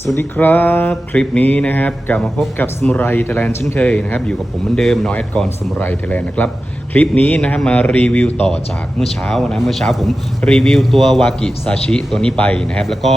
สวัสดีครับ คลิปนี้นะครับกลับมาพบกับสมุไรไทยแลนด์เช่นเคยนะครับอยู่กับผมเหมือนเดิมน้อยแอดกรสมุไรไทยแลนด์นะครับคลิปนี้นะครับมารีวิวต่อจากเมื่อเช้านะเมื่อเช้าผมรีวิวตัววากิซาชิตัวนี้ไปนะครับแล้วก็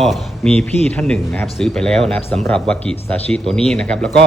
มีพี่ท่านหนึ่งนะครับซื้อไปแล้วนะครับสำหรับวากิซาชิตัวนี้นะครับแล้วก็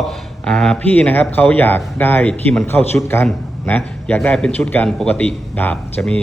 พี่นะครับเขาอยากได้ที่มันเข้าชุดกัน นะอยากได้เป็นชุดกันปกติดาบจะมี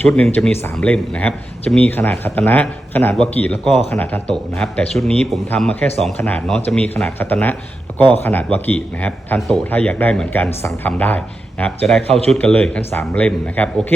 ชุดหนึ่งจะมี 3 เล่มนะครับ จะมีขนาดคาตนะ ขนาดวากิแล้วก็ขนาดทันโตนะครับ แต่ชุดนี้ผมทำมาแค่ 2 ขนาดเนาะจะมีขนาดคาตนะ แล้วก็ขนาดวากินะครับทันโตถ้าอยากได้เหมือนกันสั่งทำได้นะครับจะได้เข้าชุดกันเลยทั้ง 3 เล่มนะครับโอเค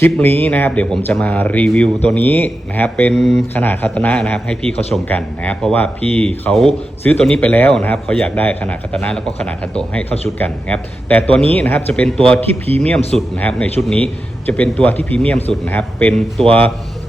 คลิปนี้นะครับ เดี๋ยวผมจะมารีวิวตัวนี้นะครับเป็นขนาดคาตนะนะครับ ให้พี่เขาชมกันนะครับ เพราะว่าพี่เขาซื้อตัวนี้ไปแล้วนะครับเขาอยากได้ขนาดคาตนะแล้วก็ขนาดทันโตให้เข้าชุดกันนะครับ แต่ตัวนี้นะครับจะเป็นตัวที่พรีเมียมสุดนะครับ ในชุดนี้จะเป็นตัวที่พรีเมียมสุดนะครับ เป็นตัว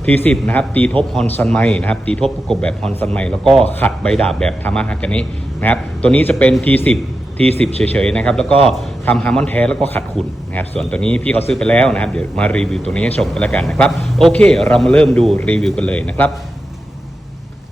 ทีสิบนะครับตีทบฮอนซันไมนะครับตีทบประกบแบบฮอนซันไมแล้วก็ขัดใบดาบแบบทามาฮากาเนะนะครับตัวนี้จะเป็นทีสิบ T10 เฉยๆนะครับแล้วก็ทำฮาร์มอนแท้แล้วก็ขัดขุนนะครับส่วนตัวนี้พี่เขาซื้อไปแล้วนะครับเดี๋ยวมารีวิวตัวนี้ให้ชมกันแล้วกันนะครับโอเค เรามาเริ่มดูรีวิวกันเลยนะครับ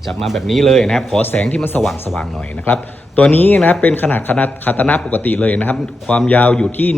จับมาแบบนี้เลยนะครับ ขอแสงที่มันสว่างสว่างๆหน่อยนะครับ ตัวนี้นะครับเป็นขนาดขนาดคาตานะปกติเลยนะครับ ความยาวอยู่ที่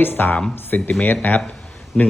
103เซนติเมตรนะครับ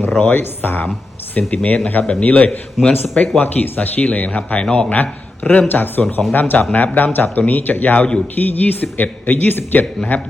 103เซนติเมตรนะครับ แบบนี้เลยเหมือนสเปควากิซาชิเลยนะครับ ภายนอกนะ เริ่มจากส่วนของด้ามจับนะครับ ด้ามจับตัวนี้จะยาวอยู่ที่ 21เอ้ย27 นะครับ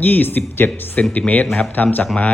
27 เซนติเมตรนะครับทำจากไม้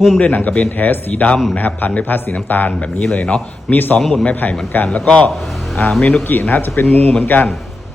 หุ้มด้วยหนังกระเบนแท้สีดำนะครับ พันด้วยผ้าสีน้ำตาลแบบนี้เลยเนาะ มี 2 หมุดไม้ไผ่เหมือนกัน แล้วก็เมนุกินะครับจะเป็นงูเหมือนกัน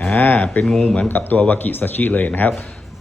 อ่าเป็นงูเหมือนกับตัววากิซาชิเลยนะครับ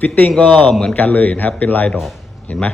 ฟิตติ้งก็เหมือนกันเลยนะครับ เป็นลายดอกเห็นไหม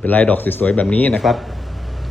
เป็นลายดอกสวยๆแบบนี้นะครับ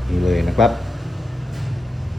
นี่เลยนะครับ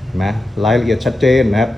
เห็นไหมรายละเอียดชัดเจนนะครับ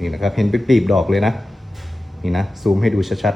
นี่นะครับ เห็นเป็นกลีบดอกเลยนะ นี่นะ ซูมให้ดูชัด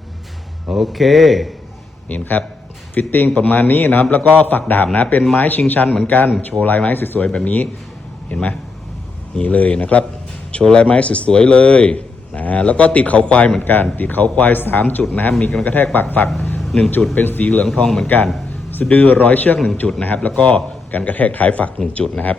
ๆ โอเคเห็นครับ ฟิตติ้งประมาณนี้นะครับ แล้วก็ฝักดาบนะ เป็นไม้ชิงชันเหมือนกัน โชว์ลายไม้สวยๆแบบนี้ เห็นไหมนี่เลยนะครับ โชว์ลายไม้สวยๆเลยนะ แล้วก็ติดเขาควายเหมือนกัน ติดเขาควาย 3 จุดนะครับ มีการกระแทกปากฝัก 1 จุด เป็นสีเหลืองทองเหมือนกัน สะดือร้อยเชือก 1 จุดนะครับ แล้วก็การกระแทกท้ายฝัก 1 จุดนะครับ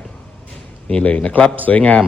นี่เลยนะครับ สวยงาม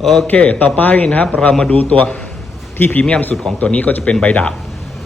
โอเค ต่อไปนะครับ เรามาดูตัวที่พรีเมียมสุดของตัวนี้ก็จะเป็นใบดาบ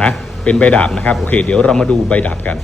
นะ เป็นใบดาบนะครับ โอเค เดี๋ยวเรามาดูใบดาบกัน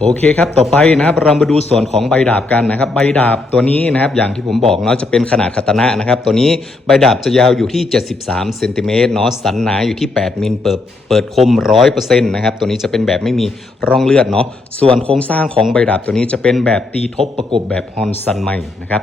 โอเคครับ ต่อไปนะครับ เรามาดูส่วนของใบดาบกันนะครับ ใบดาบตัวนี้นะครับ อย่างที่ผมบอกเนาะ จะเป็นขนาดคาตนะนะครับ ตัวนี้ใบดาบจะยาวอยู่ที่ 73เซนติเมตรเนาะ สันหนาอยู่ที่ 8มิลเปิดเปิดคม 100%นะครับ ตัวนี้จะเป็นแบบไม่มีร่องเลือดเนาะ ส่วนโครงสร้างของใบดาบตัวนี้จะเป็นแบบตีทบประกบแบบฮอนซันไมนะครับ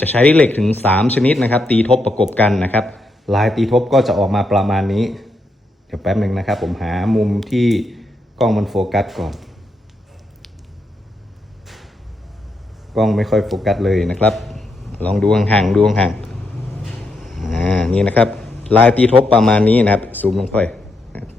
จะใช้เหล็กถึง 3 ชนิดนะครับ ตีทบประกบกันนะครับ ลายตีทบก็จะออกมาประมาณนี้ เดี๋ยวแป๊บหนึ่งนะครับ ผมหามุมที่กล้องมันโฟกัสก่อน กล้องไม่ค่อยโฟกัสเลยนะครับ ลองดูห่างๆดูห่างๆอ่านี่นะครับ ลายตีทบประมาณนี้นะครับซูมลงไป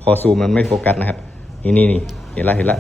พอซูมมันไม่โฟกัสนะครับ นี่นี่นี่เห็นละเห็นละ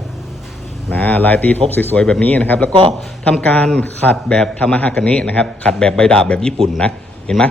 นะลายตีทบสวยๆแบบนี้นะครับ แล้วก็ทำการขัดแบบธรรมฮากานะนะครับ ขัดแบบใบดาบแบบญี่ปุ่นนะ เห็นไหม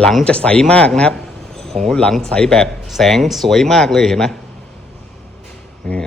หลังจะใสมากนะครับโหหลังใสแบบแสงสวยมากเลยเห็นไหม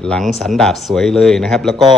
หลังสันดาบสวยเลยนะครับ แล้วก็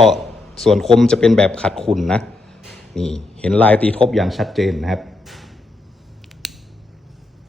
ส่วนคมจะเป็นแบบขัดขุ่นนะ นี่เห็นลายตีทบอย่างชัดเจนนะครับ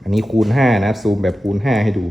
อันนี้คูณ5นะครับซูมแบบคูณ5ให้ดู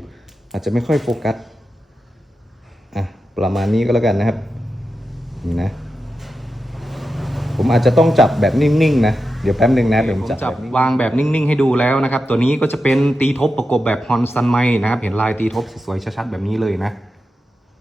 อาจจะไม่ค่อยโฟกัส อะ ประมาณนี้ก็แล้วกันนะครับ นี่นะ ผมอาจจะต้องจับแบบนิ่งๆนะ เดี๋ยวแป๊บนึงนะเดี๋ยวผมจับวางแบบนิ่งๆให้ดูแล้วนะครับ ตัวนี้ก็จะเป็นตีทบประกบแบบฮอนซันไมนะครับ เห็นลายตีทบสวยๆชัดๆแบบนี้เลยนะ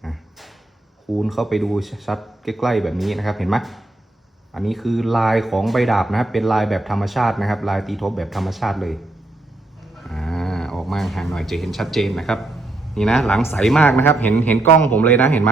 อะคูณเข้าไปดูชัดๆใกล้ ๆ แบบนี้นะครับ เห็นไหมอันนี้คือลายของใบดาบนะครับ เป็นลายแบบธรรมชาตินะครับ ลายตีทบแบบธรรมชาติเลยอ่าออกมาห่างหน่อยจะเห็นชัดเจนนะครับ นี่นะหลังใสมากนะครับ เห็นเห็นกล้องผมเลยนะเห็นไหม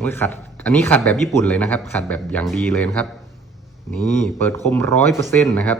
โอ้ยขัด อันนี้ขัดแบบญี่ปุ่นเลยนะครับ ขัดแบบอย่างดีเลยนะครับ นี่เปิดคมร้อยเปอร์เซ็นต์นะครับ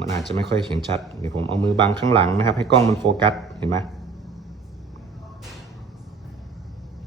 มันอาจจะไม่ค่อยเห็นชัด เดี๋ยวผมเอามือบังข้างหลังนะครับ ให้กล้องมันโฟกัส เห็นไหม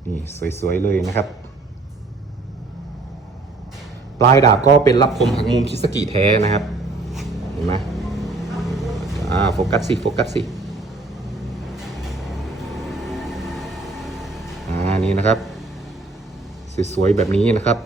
นี่สวยๆเลยนะครับ ปลายดาบก็เป็นรับคมหักมุมชิสกิแท้นะครับ เห็นไหมอ่าโฟกัสสิโฟกัสสิอ่านี่นะครับ สวยๆแบบนี้นะครับ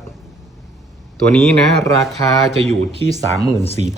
ตัวนี้นะราคาจะอยู่ที่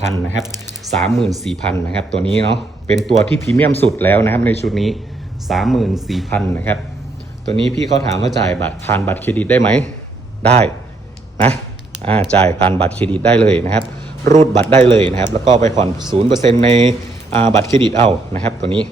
34,000นะครับ34,000นะครับ ตัวนี้เนาะเป็นตัวที่พรีเมียมสุดแล้วนะครับ ในชุดนี้ 34,000นะครับ ตัวนี้พี่เขาถามว่าจ่ายบัตรผ่านบัตรเครดิตได้ไหมได้นะอ่าจ่ายผ่านบัตรเครดิตได้เลยนะครับ รูดบัตรได้เลยนะครับ แล้วก็ไปผ่อน0%ในอ่าบัตรเครดิตเอานะครับ ตัวนี้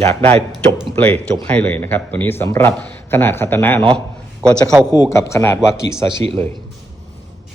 อยากได้จบเลยจบให้เลยนะครับ ตัวนี้สำหรับขนาดคาตนะเนาะ ก็จะเข้าคู่กับขนาดวากิซาชิเลย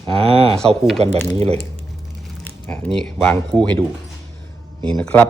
อ่า เข้าคู่กันแบบนี้เลย อ่า นี่วางคู่ให้ดู นี่นะครับ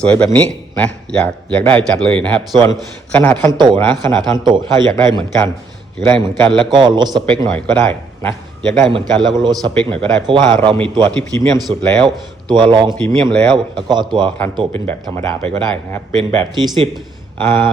สวยๆแบบนี้นะ อยากอยากได้จัดเลยนะครับ ส่วนขนาดทันโตนะ ขนาดทันโตถ้าอยากได้เหมือนกัน อยากได้เหมือนกัน แล้วก็ลดสเปคหน่อยก็ได้นะ อยากได้เหมือนกันแล้วก็ลดสเปคหน่อยก็ได้ เพราะว่าเรามีตัวที่พรีเมียมสุดแล้ว ตัวรองพรีเมียมแล้ว แล้วก็เอาตัวทันโตเป็นแบบธรรมดาไปก็ได้นะครับ เป็นแบบที่ 10อ่า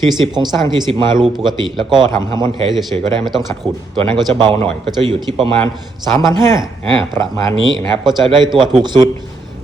ทีสิบโครงสร้างทีสิบมารูปกติ แล้วก็ทำฮาร์มอนแท้เฉยๆก็ได้ไม่ต้องขัดขุนตัวนั้นก็จะเบาหน่อยก็จะอยู่ที่ประมาณ 3 5 0 0อ่าประมาณนี้นะครับก็จะได้ตัวถูกสุด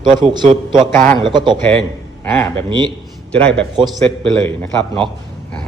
ตัวถูกสุดตัวกลางแล้วก็ตัวแพงอ่าแบบนี้จะได้แบบโค้ดเซตไปเลยนะครับเนาะอ่า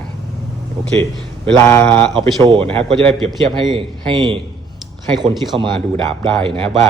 โอเค เวลาเอาไปโชว์นะครับก็จะได้เปรียบเทียบให้ให้ให้คนที่เข้ามาดูดาบได้นะครับว่า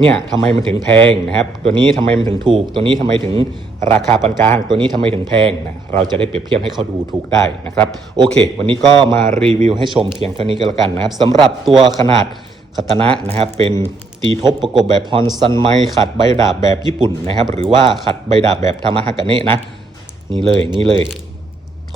เนี่ยทำไมมันถึงแพงนะครับ ตัวนี้ทำไมมันถึงถูก ตัวนี้ทำไมถึงราคาปานกลาง ตัวนี้ทำไมถึงแพงนะเราจะได้เปรียบเทียบให้เขาดูถูกได้นะครับโอเค วันนี้ก็มารีวิวให้ชมเพียงเท่านี้ก็แล้วกันนะครับสำหรับตัวขนาดคาตานะนะครับเป็นตีทบประกบแบบฮอนซันไมขัดใบดาบแบบญี่ปุ่นนะครับ หรือว่าขัดใบดาบแบบทามาฮากาเนะนะ นี่เลยนี่เลย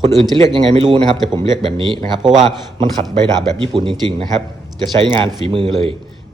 คนอื่นจะเรียกยังไงไม่รู้นะครับ แต่ผมเรียกแบบนี้นะครับ เพราะว่ามันขัดใบดาบแบบญี่ปุ่นจริง ๆ นะครับ จะใช้งานฝีมือเลย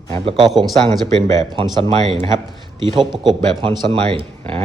นะครับแล้วก็โครงสร้างก็จะเป็นแบบฮอนซันไมนะครับตีทบประกบแบบฮอนซันไมอ่า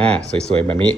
สวยๆ แบบนี้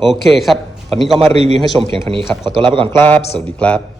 โอเคครับ วันนี้ก็มารีวิวให้ชมเพียงเท่านี้ครับ ขอตัวลาไปก่อนครับ สวัสดีครับ